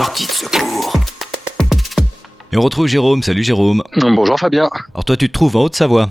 Sortie de secours. Et on retrouve Jérôme. Salut Jérôme. Bonjour Fabien. Alors toi, tu te trouves en Haute-Savoie.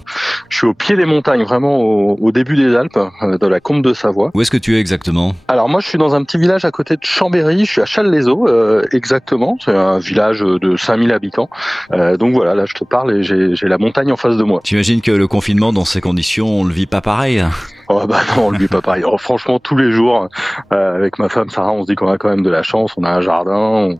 Je suis au pied des montagnes, vraiment au, au début des Alpes, euh, de la Combe de Savoie. Où est-ce que tu es exactement? Alors moi, je suis dans un petit village à côté de Chambéry. Je suis à Châles-les-Eaux, euh, exactement. C'est un village de 5000 habitants. Euh, donc voilà, là, je te parle et j'ai j'ai la montagne en face de moi. J'imagine que le confinement dans ces conditions, on le vit pas pareil. Oh bah non, on pas pareil. Oh, franchement, tous les jours, euh, avec ma femme Sarah, on se dit qu'on a quand même de la chance. On a un jardin, on,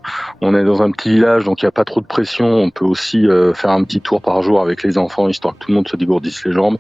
on est dans un petit village, donc il n'y a pas trop de pression. On peut aussi euh, faire un petit tour par jour avec les enfants, histoire que tout le monde se dégourdisse les jambes.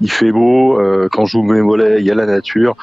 Il fait beau, euh, quand je joue mes mollets, il y a la nature.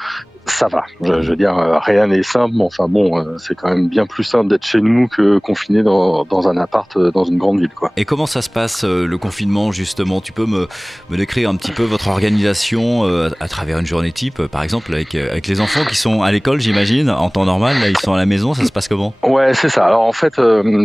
Ça va. Je, je veux dire, euh, rien n'est simple, mais enfin bon, euh, c'est quand même bien plus simple d'être chez nous que confiné dans, dans un appart euh, dans une grande ville, quoi. Et comment ça se passe le confinement justement? Tu peux me, me décrire un petit peu votre organisation à travers une journée type, par exemple avec, avec les enfants qui sont à l'école, j'imagine, en temps normal. Là, ils sont à la maison. Ça se passe comment? Ouais, c'est ça. Alors en fait,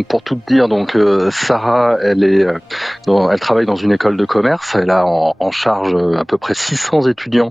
pour tout te dire, donc Sarah, elle est, dans- elle travaille dans une école de commerce. Elle a en, en charge à peu près 600 étudiants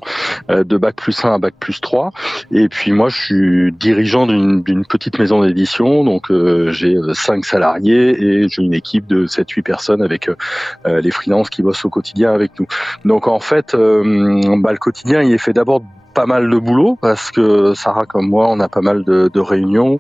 de bac plus 1 à bac plus 3. Et puis moi, je suis dirigeant d'une petite maison d'édition. Donc euh, j'ai euh, cinq salariés et j'ai une équipe de 7-8 personnes avec euh, les freelances qui bossent au quotidien avec nous. Donc en fait, bah, le quotidien, il est fait d'abord pas mal de boulot parce que Sarah comme moi on a pas mal de, de réunions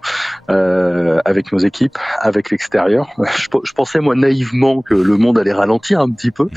euh, avec nos équipes, avec l'extérieur. Je, je pensais moi naïvement que le monde allait ralentir un petit peu.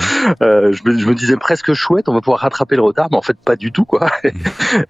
Euh, je, me, je me disais presque chouette, on va pouvoir rattraper le retard, mais en fait pas du tout quoi.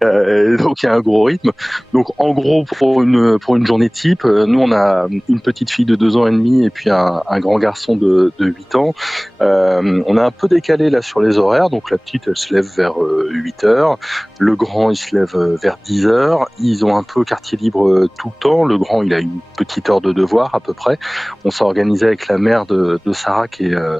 Euh, donc il y a un gros rythme. Donc en gros pour une pour une journée type, nous on a une petite fille de deux ans et demi et puis un, un grand garçon de, de 8 ans. On a un peu décalé là sur les horaires, donc la petite elle se lève vers euh, 8 heures, le grand il se lève euh, vers 10 heures. Ils ont un peu quartier libre euh, tout le temps. Le grand il a une petite heure de devoir à peu près. On s'est organisé avec la mère de, de Sarah qui est euh,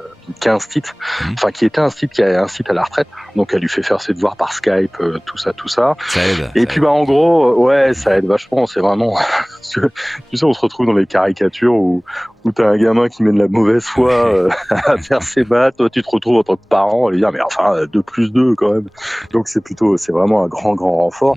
qui un site, Mhm. enfin qui était un site qui a un site à la retraite, donc elle lui fait faire ses devoirs par Skype, euh, tout ça, tout ça. Ça aide. Et ça puis aide. bah en gros, ouais, ça aide vachement. C'est vraiment, tu sais, on se retrouve dans les caricatures où où t'as un gamin qui met de la mauvaise foi euh, à faire ses maths, toi tu te retrouves en tant que parent à lui dire mais enfin 2 plus 2 quand même. Donc c'est plutôt, c'est vraiment un grand grand renfort.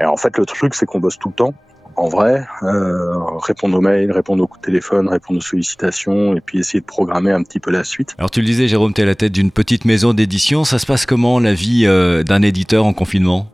Et en fait le truc c'est qu'on bosse tout le temps. En vrai, euh, répondre aux mails, répondre aux coups de téléphone, répondre aux sollicitations, et puis essayer de programmer un petit peu la suite. Alors tu le disais, Jérôme, tu es à la tête d'une petite maison d'édition. Ça se passe comment la vie euh, d'un éditeur en confinement?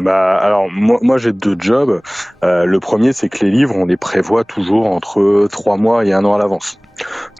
Bah alors moi, moi j'ai deux jobs. Euh, le premier c'est que les livres on les prévoit toujours entre trois mois et un an à l'avance.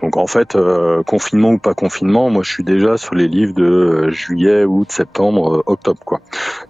Donc en fait euh, confinement ou pas confinement, moi je suis déjà sur les livres de euh, juillet, août, septembre, euh, octobre quoi.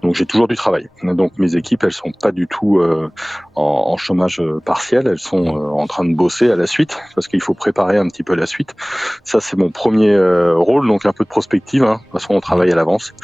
Donc j'ai toujours du travail. Donc mes équipes elles sont pas du tout euh, en, en chômage euh, partiel, elles sont en train de bosser à la suite parce qu'il faut préparer un petit peu la suite. Ça c'est mon premier rôle donc un peu de prospective. Hein. De toute façon on travaille à l'avance.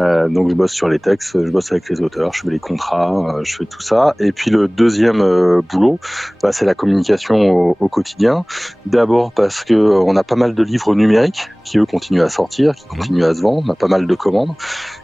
Euh, donc je bosse sur les textes, je bosse avec les auteurs, je fais les contrats, euh, je fais tout ça. Et puis le deuxième euh, boulot, bah, c'est la communication au, au quotidien. D'abord parce que euh, on a pas mal de livres numériques qui eux continuent à sortir, qui continuent à se vendre, on a pas mal de commandes.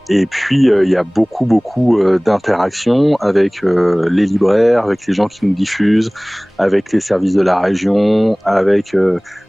Et puis euh, il y a beaucoup beaucoup euh, d'interactions avec euh, les libraires, avec les gens qui nous diffusent, avec les services de la région, avec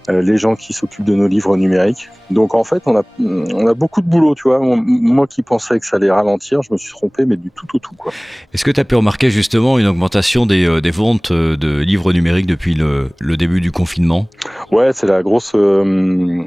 les gens qui s'occupent de nos livres numériques. Donc en fait, on a, on a beaucoup de boulot, tu vois. Moi qui pensais que ça allait ralentir, je me suis trompé, mais du tout au tout, quoi. Est-ce que tu as pu remarquer justement une augmentation des, des ventes de livres numériques depuis le, le début du confinement? Ouais, c'est la grosse, euh,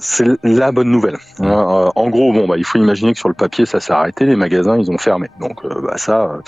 c'est la bonne nouvelle. hein. En gros, bon, bah, il faut imaginer que sur le papier, ça s'est arrêté, les magasins, ils ont fermé. Donc, euh, bah, ça,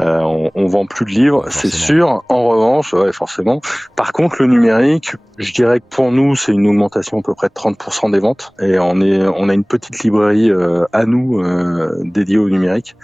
euh, on, on vend plus de livres, c'est sûr. En revanche, ouais, forcément. Par contre, le numérique, je dirais que pour nous, c'est une augmentation à peu près de 30% des ventes. Et on est, on a une petite librairie euh, à nous euh, dédiée au numérique.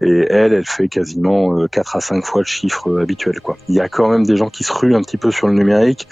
Et elle, elle fait quasiment euh, 4 à 5 fois le chiffre habituel, quoi. Il y a quand même des gens qui se ruent un petit peu sur le numérique.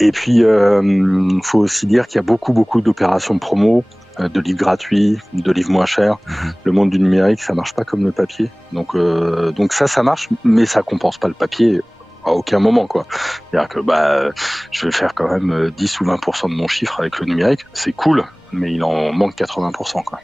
Et puis, euh, faut aussi dire qu'il y a beaucoup, beaucoup d'opérations de promo, de livres gratuits, de livres moins chers. Mhm. Le monde du numérique, ça marche pas comme le papier. Donc, euh, donc ça, ça marche, mais ça compense pas le papier à aucun moment, quoi. C'est-à-dire que bah, je vais faire quand même euh, 10 ou 20% de mon chiffre avec le numérique. C'est cool, mais il en manque 80%, quoi.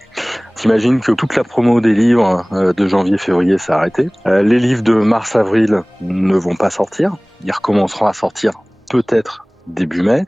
T'imagines que toute la promo des livres euh, de janvier-février s'est arrêtée. Euh, les livres de mars-avril ne vont pas sortir. Ils recommenceront à sortir peut-être début mai.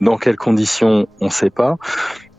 Dans quelles conditions, on ne sait pas.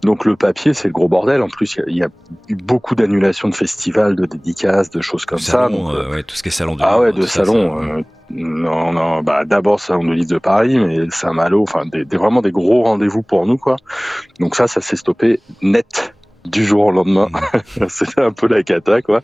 Donc le papier, c'est le gros bordel. En plus, il y, a eu beaucoup d'annulations de festivals, de dédicaces, de choses comme ça. Donc, ouais, tout ce qui est salon de Ah ouais, de salon. non, non, bah d'abord salon de livre de Paris, mais Saint-Malo, enfin des, vraiment des gros rendez-vous pour nous quoi. Donc ça, ça s'est stoppé net du jour au lendemain. Mm. C'était un peu la cata, quoi.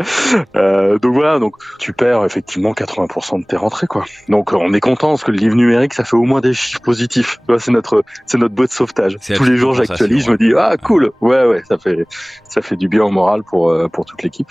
Euh, donc voilà, donc tu perds effectivement 80% de tes rentrées, quoi. Donc on est content parce que le livre numérique, ça fait au moins des chiffres positifs. C'est notre, c'est notre boîte de sauvetage. Tous les jours, j'actualise, je me dis ah cool, ouais ouais, ça fait, ça fait du bien au moral pour euh, pour toute l'équipe.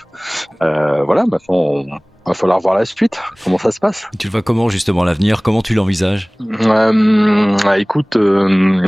Euh, voilà, maintenant. On, va falloir voir la suite, comment ça se passe. Tu le vois comment justement l'avenir? Comment tu l'envisages? Euh, ah, Écoute, euh...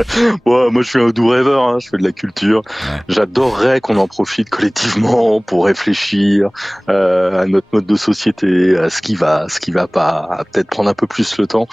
moi je suis un doux rêveur, hein, je fais de la culture. J'adorerais qu'on en profite collectivement pour réfléchir euh, à notre mode de société, à ce qui va, ce qui va pas, à peut-être prendre un peu plus le temps.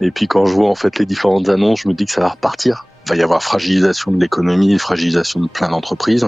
Et puis quand je vois en fait les différentes annonces, je me dis que ça va repartir va y avoir fragilisation de l'économie, fragilisation de plein d'entreprises.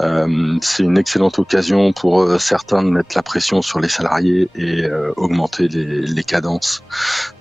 Euh, c'est une excellente occasion pour euh, certains de mettre la pression sur les salariés et euh, augmenter les, les, cadences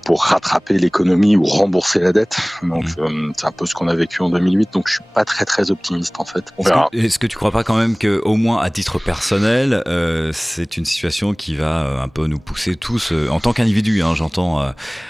pour rattraper l'économie ou rembourser la dette. Donc mmh. euh, c'est un peu ce qu'on a vécu en 2008. Donc je suis pas très très optimiste en fait. Est-ce que, tu crois pas quand même que au moins à titre personnel, euh, c'est une situation qui va un peu nous pousser tous en tant qu'individu, hein, j'entends,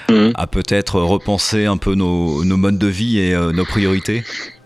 mmh. à peut-être repenser un peu nos, nos modes de vie et nos priorités?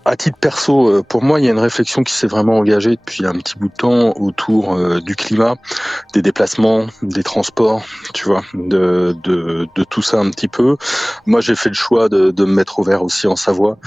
À titre perso, euh, pour moi, il y a une réflexion qui s'est vraiment engagée depuis un petit bout de temps autour euh, du climat, des déplacements, des transports, tu vois, de, tout ça un petit peu. Moi, j'ai fait le choix de, de me mettre au vert aussi en Savoie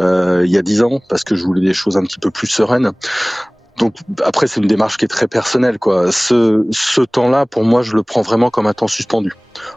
euh, il y a dix ans parce que je voulais des choses un petit peu plus sereines. Donc après, c'est une démarche qui est très personnelle, quoi. Ce, ce temps-là, pour moi, je le prends vraiment comme un temps suspendu.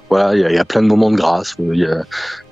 Voilà, il y, y, a plein de moments de grâce. Il y, a,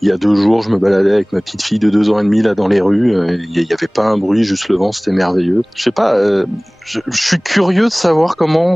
y a deux jours, je me baladais avec ma petite fille de deux ans et demi là dans les rues. Il n'y avait pas un bruit, juste le vent, c'était merveilleux. Je sais pas. Euh, je, je, suis curieux de savoir comment,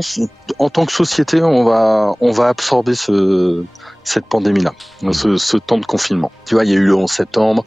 en tant que société, on va on va absorber ce cette pandémie-là, ce, ce, temps de confinement. Tu vois, il y a eu le 11 septembre,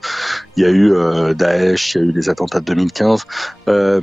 il y a eu euh, Daesh, il y a eu les attentats de 2015. Euh,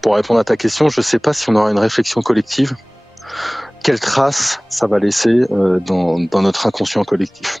pour répondre à ta question, je ne sais pas si on aura une réflexion collective. Quelle trace ça va laisser euh, dans, notre inconscient collectif?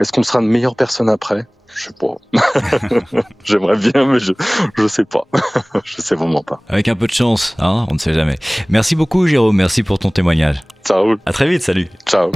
Est-ce qu'on sera une meilleure personne après? Je sais pas. J'aimerais bien, mais je je sais pas. je sais vraiment pas. Avec un peu de chance, hein, on ne sait jamais. Merci beaucoup, Jérôme. Merci pour ton témoignage. Ciao. À très vite. Salut. Ciao.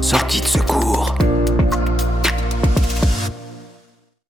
Sortie de secours.